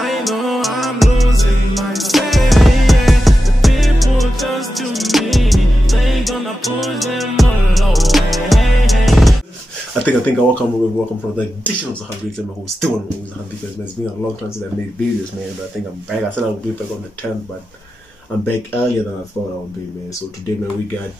I know I'm losing myself. The people just to me, they gonna push them all away. I think I think I welcome welcome from the edition of Habits and who's still on Habits because man, it's been a long time since I made videos, man. But I think I'm back. I said I would be back on the 10th, but I'm back earlier than I thought I would be, man. So today, man, we got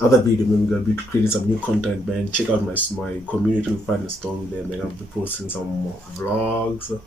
other video, man. We're gonna be creating some new content, man. Check out my my community find a story there, man. I'll be posting some vlogs,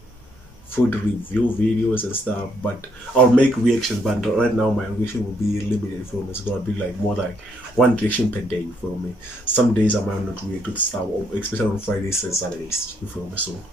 food review videos and stuff. But I'll make reactions, but right now my reaction will be limited for me. It's gonna be like more like one reaction per day for me. Some days I might not react to stuff, especially on Fridays and Saturdays. You feel me? So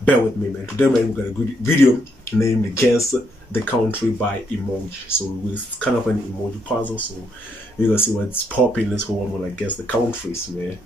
bear with me, man. Today, man, we got a good video named Guess the Country by Emoji. So it's kind of an emoji puzzle. So you're gonna see what's popping. This whole one when I guess the countries, man.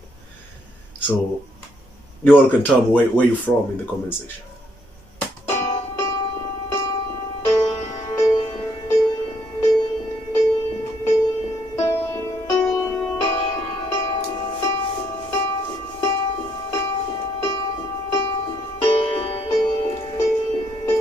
So you all can tell me where, where you're from in the comment section.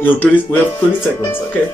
Yo, 20, we have 20 seconds, okay?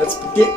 Let's begin.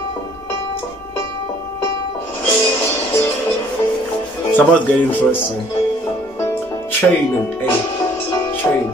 It's about getting interesting. Eh? Chain and A. Chain.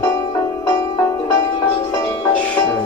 Chain.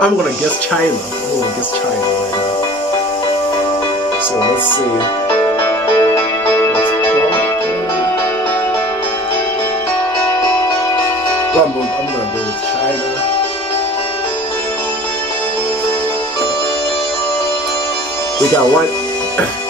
I'm gonna guess China. I'm gonna guess China right now. So let's see. I'm gonna, I'm gonna go with China. We got one.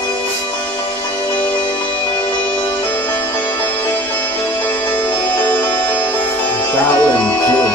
Belgium.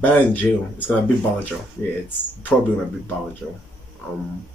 Belgium. It's gonna be Belgium. Yeah, it's probably gonna be Belgium. Um,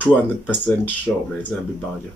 200% sure, man. It's gonna be Belgium.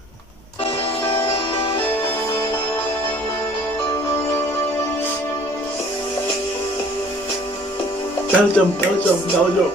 Belgium, Belgium, Belgium.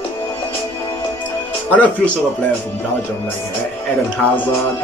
I know a few soccer players from Belgium, like eh, Eden Hazard,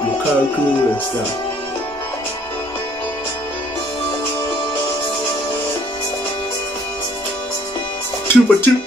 Lukaku, and stuff. Two for two.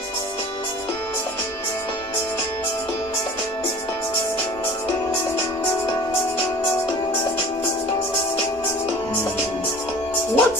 What?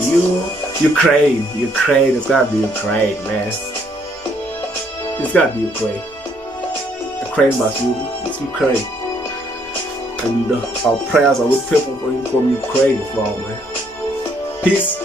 You Ukraine, Ukraine, it's gotta be Ukraine, man. It's gotta be Ukraine. Ukraine must be, it's Ukraine. And uh, our prayers are with people from, from Ukraine as well, man. Peace.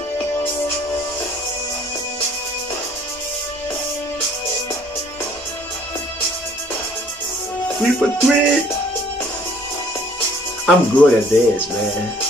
Three for three. I'm good at this, man.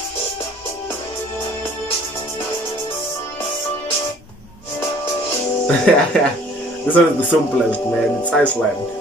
this one is the simplest, man. It's Iceland.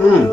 Hmm.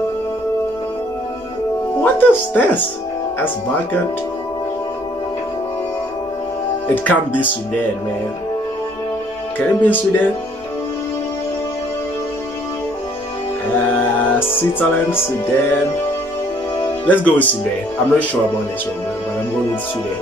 What is this? That's bucket. It can't be Sudan, man. Can it be Sudan? Uh, Switzerland, Sudan. Let's go with Sudan. I'm not sure about this one, man, but I'm going with Sudan.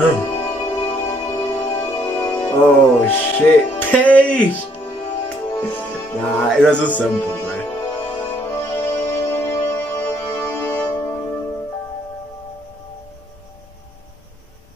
Hmm. Oh shit. Page! Nah, it wasn't simple, man.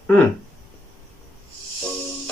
Hmm.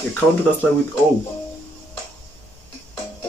You counter that start with O.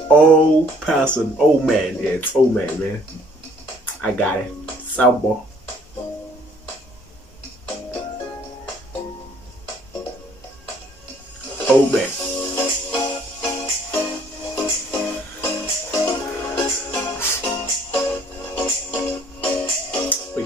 O person. O man. Yeah, it's O man, man. I got it. Sambo.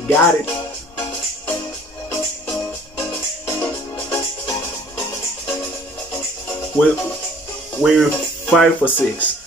Got it. We're, we're five for six.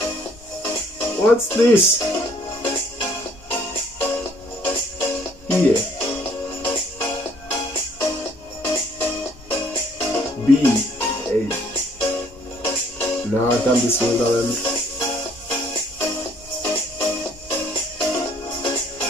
What's this? Here. B. A. No, I can't be Switzerland.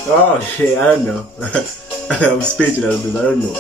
Oh shit, I don't know. I'm speechless because I don't know.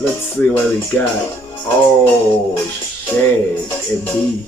Let's see what we got. Oh shit, a B.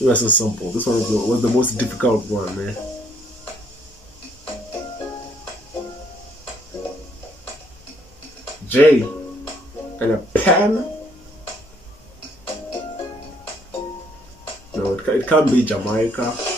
It was so simple. This one was the, was the most difficult one, man. J and a pen. No, it, it can't be Jamaica.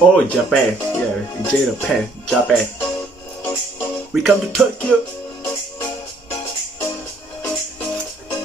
Oh, Japan. Yeah, J and. Japan. We come to Tokyo.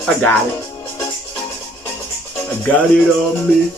I got it. I got it on me.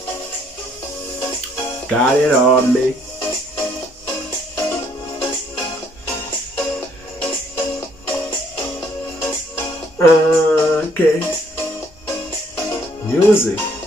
Got it on me. Okay. Music.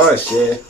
Oh shit.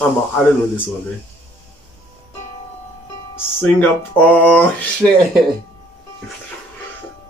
I'm a, I didn't know this one, man. Singapore. Oh shit.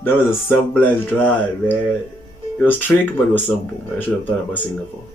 That was a simple as drive, man. It was tricky, but it was simple. Man. I should have thought about Singapore.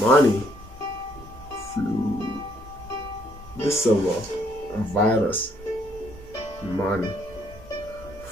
Money, flu, this silver, virus, money,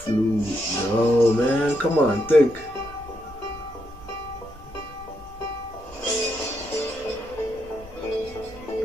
flu. No, man, come on, think.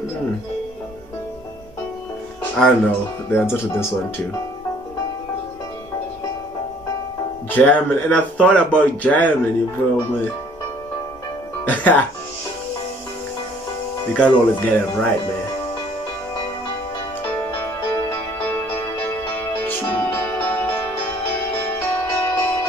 Hmm. I know the answer to this one too. German, and I thought about German, you me? you can't always get it right, man.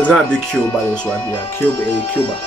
It's gonna be Cuba, this one, yeah. Eh, Cuba.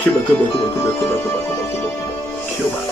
Cuba, Cuba, Cuba, Cuba, Cuba, Cuba, Cuba, Cuba, Cuba, Cuba, Cuba, Cuba,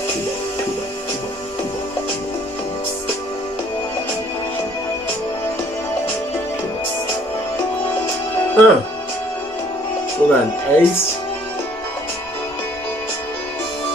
Uh, got an ace.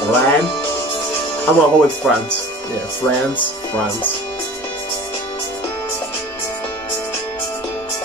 Land. I'm gonna go with France. Yeah, France, France.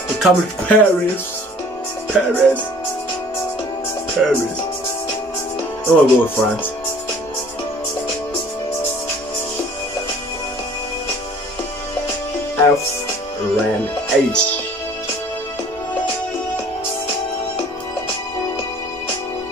We're coming to Paris. Paris. Paris. I'm gonna go with France. F ran H.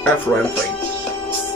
F ran H.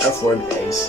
F ran Ace.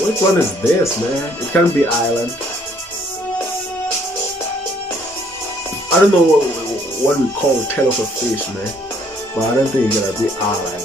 Which one is this, man? It can't be Ireland. I don't know what, what we call the tail of a fish, man. But I don't think it's gonna be Ireland.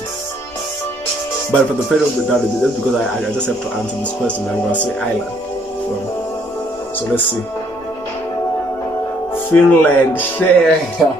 But for the fate of the doubt, that's because I, I just have to answer this question. I'm gonna say Ireland. So, so let's see. Finland, yeah.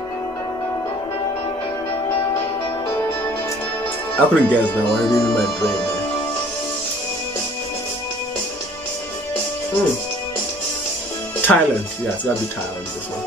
I couldn't guess now. I didn't in my brain. Hmm. Thailand, yeah, it's gotta be Thailand. This one.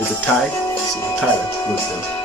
It's a Thai, so Thailand. Good then.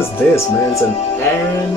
Is this, man? It's an N.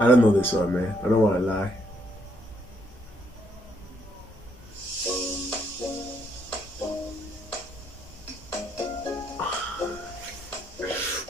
I don't know this one, man. I don't want to lie.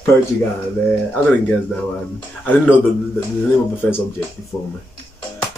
Portugal, man. I couldn't guess that one. I didn't know the, the, the name of the first object before, man.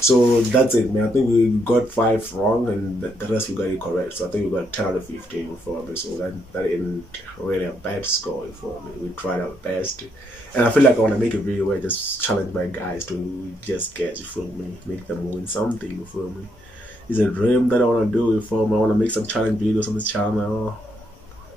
So that's it, man. I think we got five wrong and the, rest we got it correct. So I think we got 10 out of 15 for me. So that, that isn't really a bad score for me. We tried our best. And I feel like I want to make a video where I just challenge my guys to just get, you feel me? Make them win something, you feel me? It's a dream that I want to do, you feel me? I want to make some challenge videos on this channel.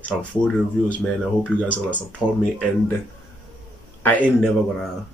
Some food reviews, man. I hope you guys going to support me. And I ain't never going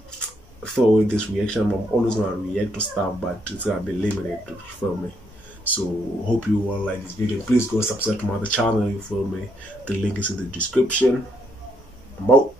for this reaction. I'm always gonna react to stuff, but it's gonna be limited. Feel me? So hope you all like this video. Please go subscribe to my other channel. You feel me? The link is in the description. Out.